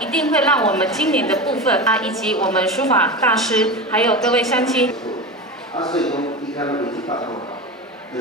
一定会让我们今年的部分啊，以及我们书法大师，还有各位乡亲。啊，所以讲，依家都是大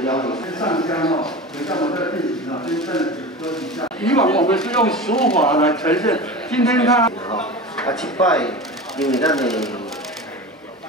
要求上香哦，等下我们再进行啊，先一下。以往我们是用书法来呈现，今天他啊，七拜，因为咱的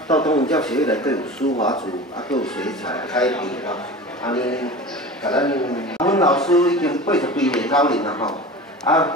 到东文教协会内都有书法组，啊，都有水彩、开笔啊，安尼，甲咱阮老师已经八十几岁高龄了吼，啊。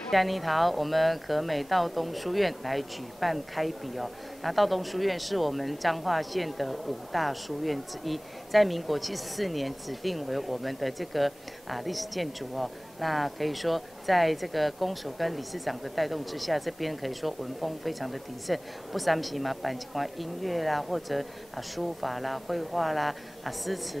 嘉妮桃，我们和美道东书院来举办开笔哦。那道东书院是我们彰化县的五大书院之一，在民国七十四年指定为我们的这个啊历史建筑哦。那可以说，在这个公署跟理事长的带动之下，这边可以说文风非常的鼎盛，不三皮嘛，办几款音乐啦，或者啊书法啦、绘画啦、啊诗词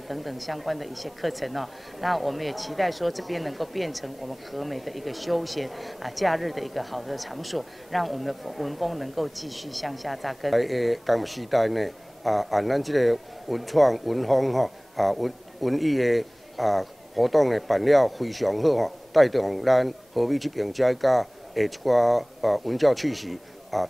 等等相关的一些课程哦。那我们也期待说，这边能够变成我们和美的一个休闲啊假日的一个好的场所，让我们的文风能够继续向下扎根。在诶，刚时代呢，啊，按咱这个文创文风吼，啊文文艺的啊。活动的办了非常好吼，带动咱河美这边遮甲下一寡啊文教气息啊，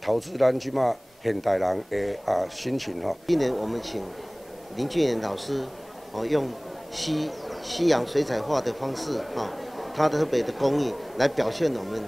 投资咱即马现代人的啊心情吼。今年我们请林俊元老师哦，用西西洋水彩画的方式哈，他特别的工艺来表现我们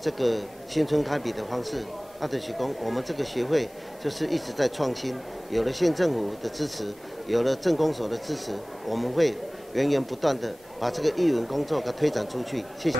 这个新春开笔的方式。阿德许工，我们这个协会就是一直在创新，有了县政府的支持，有了政工所的支持，我们会。源源不断的把这个译文工作给推展出去，谢谢。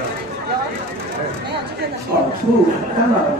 好处，当然。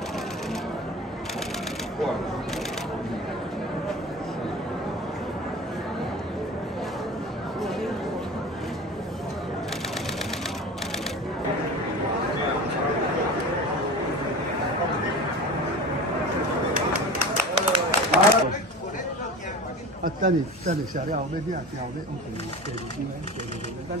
啊，等你等你下了，要领调，要领往前坐坐机，坐坐坐，等你。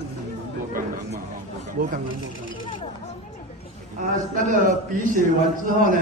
无讲人嘛，无讲人，无讲人。啊，那个笔写完之后呢，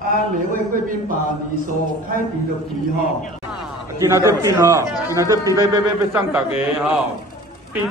啊，每位贵宾把你所开笔的笔哈，今仔这笔哈，今仔这笔要要要要送大家哈，笔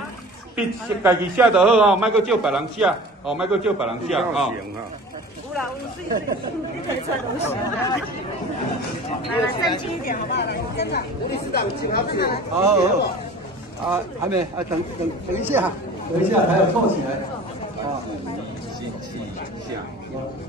笔家己写就好哈，莫搁叫别人写，哦，莫搁叫别人写哈。有啦，有水水，你可以穿东西。来来，站近一点好不好？来，跟着。吴理事长，请好，跟着来。好，啊，还没，啊，等等等一下，等一下，还要坐起来。啊，吸气下。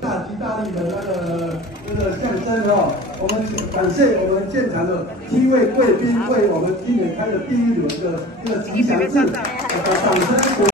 大吉大利的那个那个象征哦，我们感谢我们现场的七位贵宾为我们今年开的第一轮的这个吉祥字，掌声。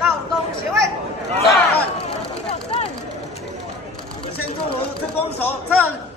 到东协会。站！先祝我们这攻手站。